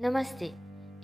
नमस्ते।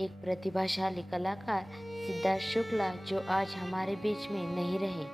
एक प्रतिभाशाली कलाकार, सिद्धार्थ शुक्ला, जो आज हमारे बीच में नहीं रहे।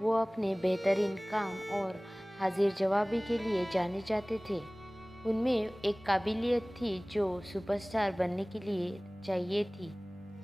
वो अपने बेहतरीन काम और हाजिर जवाबी के लिए जाने जाते थे। उनमें एक काबिलियत थी जो सुपरस्टार बनने के लिए चाहिए थी।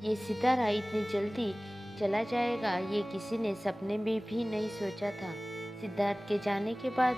ये सितारा इतनी जल्दी चला जाएगा, ये किसी ने सपने में भी नहीं सोचा था। सिद्धार्थ के जाने के बाद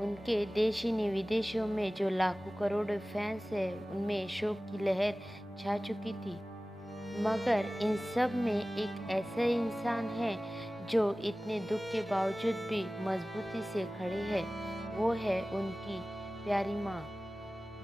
उनके देशी ने विदेशों में जो लाखों करोड़ों फैंस है, उनमें शोक की लहर छा चुकी थी। मगर इन सब में एक ऐसा इंसान है जो इतने दुख के बावजूद भी मजबूती से खड़े है, वो है उनकी प्यारी माँ,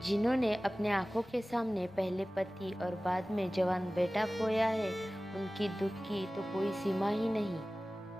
जिन्होंने अपने आँखों के सामने पहले पति और बाद में जवान बेटा खोया है। उनकी दुख की तो कोई सीमा ही नहीं।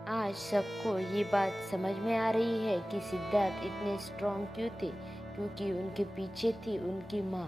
आज सबको ये बात समझ में आ रही है कि सिद्धार्थ इतने स्ट्रॉन्ग क्यों थे? क्योंकि उनके पीछे थी उनकी माँ।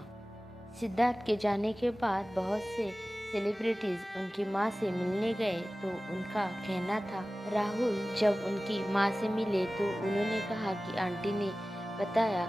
सिद्धार्थ के जाने के बाद बहुत से सेलिब्रिटीज़ उनकी माँ से मिलने गए तो उनका कहना था, राहुल, जब उनकी माँ से मिले तो उन्होंने कहा कि आंटी ने बताया,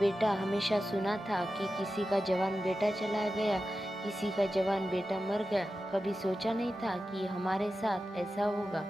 बेटा हमेशा सुना था कि किसी का जवान बेटा चला गया, किसी का जवान बेटा मर गया। कभी सोचा नहीं था कि हमारे साथ ऐसा होगा।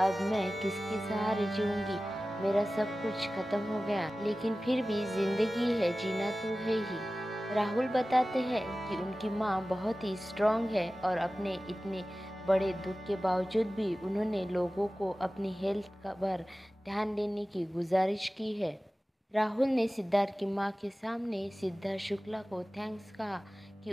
अब मैं किसके सहारे जीऊँगी? मेरा सब कुछ खत्म हो गया। लेकिन फिर भी ज़िंदगी है, जीना तो है ही। राहुल बताते हैं कि उनकी माँ बहुत ही स्ट्रांग है और अपने इतने बड़े दुख के बावजूद भी उन्होंने लोगों को अपनी हेल्थ का पर ध्यान देने की गुजारिश की है। राहुल ने सिद्धार्थ की माँ के सामने सिद्धार्थ शुक्ला को थैंक्स कहा कि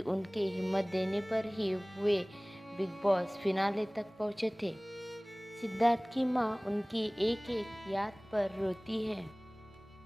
उनके हिम्मत देने पर ही वे बिग बॉस फिनाले तक पहुँचे थे। सिद्धार्थ की माँ उनकी एक एक याद पर रोती है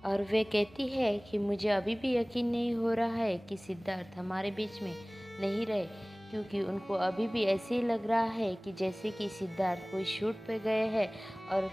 और वे कहती है कि मुझे अभी भी यकीन नहीं हो रहा है कि सिद्धार्थ हमारे बीच में नहीं रहे, क्योंकि उनको अभी भी ऐसे ही लग रहा है कि जैसे कि सिद्धार्थ कोई शूट पे गए हैं और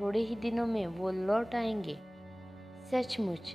थोड़े ही दिनों में वो लौट आएँगे। सचमुच,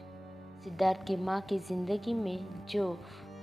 सिद्धार्थ की माँ की ज़िंदगी में जो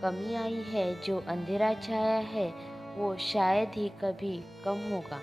कमी आई है, जो अंधेरा छाया है, वो शायद ही कभी कम होगा।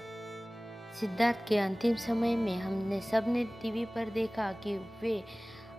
सिद्धार्थ के अंतिम समय में हमने सबने टीवी पर देखा कि वे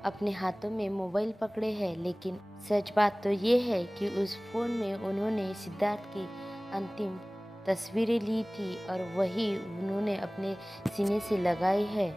अपने हाथों में मोबाइल पकड़े हैं, लेकिन सच बात तो ये है कि उस फ़ोन में उन्होंने सिद्धार्थ की अंतिम तस्वीरें ली थी और वही उन्होंने अपने सीने से लगाई है।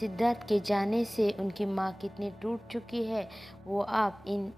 सिद्धार्थ के जाने से उनकी माँ कितनी टूट चुकी है, वो आप इन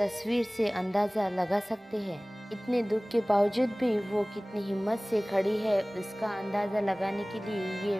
तस्वीर से अंदाज़ा लगा सकते हैं। इतने दुख के बावजूद भी वो कितनी हिम्मत से खड़ी है, इसका अंदाज़ा लगाने के लिए ये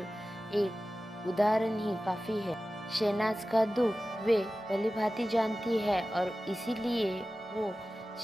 एक उदाहरण ही काफ़ी है। शहनाज का दुख वे भली भांति जानती है और इसीलिए वो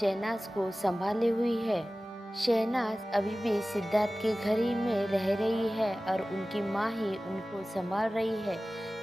शहनाज को संभाले हुई है। शहनाज अभी भी सिद्धार्थ के घर ही में रह रही है और उनकी माँ ही उनको संभाल रही है।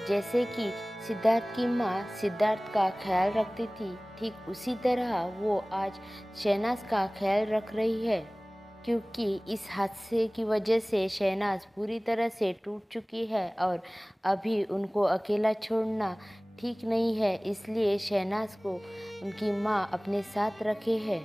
जैसे कि सिद्धार्थ की माँ सिद्धार्थ का ख्याल रखती थी, ठीक उसी तरह वो आज शहनाज का ख्याल रख रही है, क्योंकि इस हादसे की वजह से शहनाज पूरी तरह से टूट चुकी है और अभी उनको अकेला छोड़ना ठीक नहीं है, इसलिए शहनाज को उनकी माँ अपने साथ रखे है।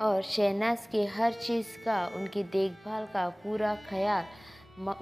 और शहनाज के हर चीज़ का, उनकी देखभाल का पूरा ख्याल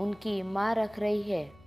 उनकी माँ रख रही है।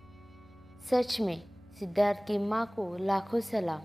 सच में सिद्धार्थ की माँ को लाखों सलाम।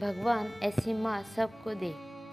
भगवान ऐसी माँ सबको दे।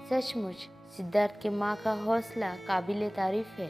सचमुच सिद्धार्थ की माँ का हौसला काबिल तारीफ़ है।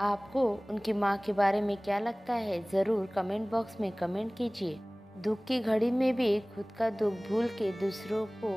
आपको उनकी माँ के बारे में क्या लगता है, ज़रूर कमेंट बॉक्स में कमेंट कीजिए। दुख की घड़ी में भी खुद का दुख भूल के दूसरों को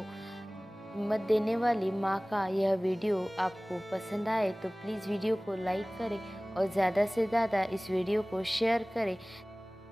हिम्मत देने वाली माँ का यह वीडियो आपको पसंद आए तो प्लीज़ वीडियो को लाइक करें और ज़्यादा से ज़्यादा इस वीडियो को शेयर करें।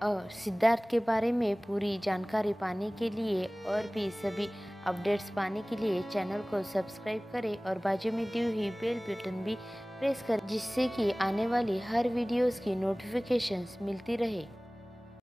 और सिद्धार्थ के बारे में पूरी जानकारी पाने के लिए और भी सभी अपडेट्स पाने के लिए चैनल को सब्सक्राइब करें और बाजू में दी हुई बेल बटन भी प्रेस करें, जिससे कि आने वाली हर वीडियोस की नोटिफिकेशंस मिलती रहे।